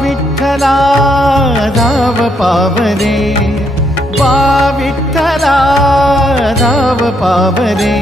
विठ्ठला धाव पावरे बा विठ्ठला धाव पावरे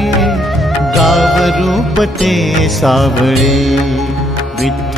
गाव रूप ते सावळे.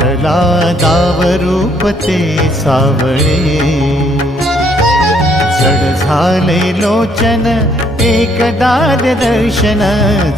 विठ्ठला दाव रूप ते सावळे। जड झाले लोचन एकदाद दर्शन।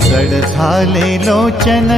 जड झाले लोचन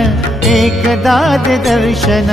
एकदाद दर्शन।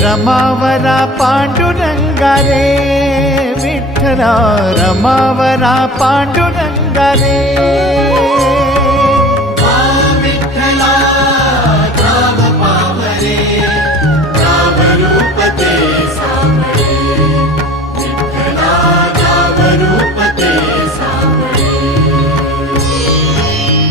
रमावरा पांडुरंगा रे विठ्ठला रमावरा पांडुरंगा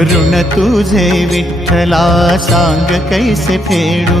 ऋण तुझे विठ्ठला सांग कैसे फेडू?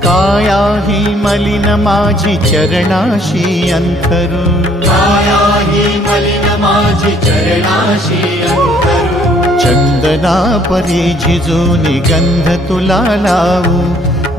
काया ही मलिन माझी चरणाशी अंथरू माया ही मलिन माझी चरणाशी अंतरू. चंदना परी झिजूनी गंध तुला लावू.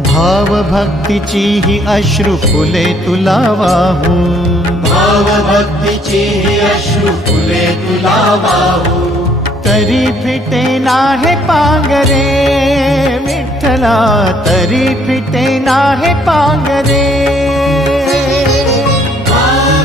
भाव भक्तीची ही अश्रू फुले तुला वाहू. भाव भक्तीची ही अश्रू फुले तुला वाहू. तरी फिटे नाहे पांगरे विठ्ठला तरी फिटे नाहे पांगरे.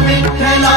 विठ्ठला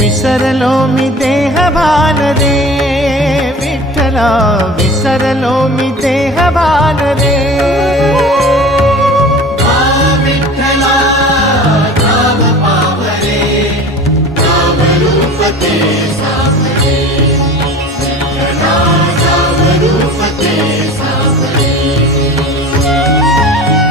विसरलोमिते हबा न दे विठला विसरलोमिते हा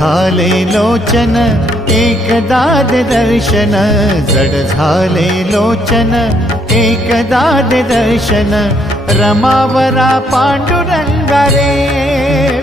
झाले लोचन एकदा दर्शन. जड झाले लोचन एकदा दर्शन. रमावरा पांडुरंगा रे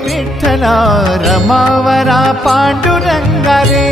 विठ्ठला रमावरा पांडुरंगा रे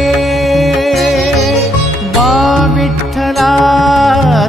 बा विठ्ठला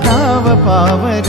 धाव पावरे